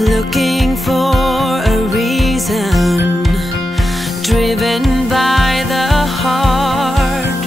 looking for a reason, driven by the heart,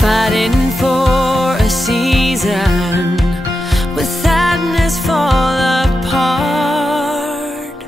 fighting for a season, with sadness fall apart.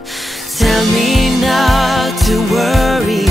Tell me not to worry,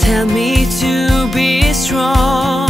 tell me to be strong,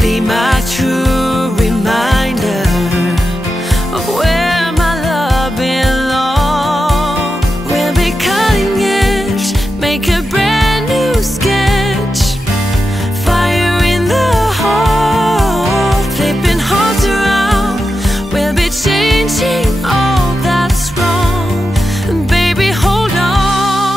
be my true.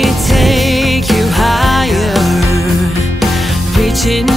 take you higher, reaching.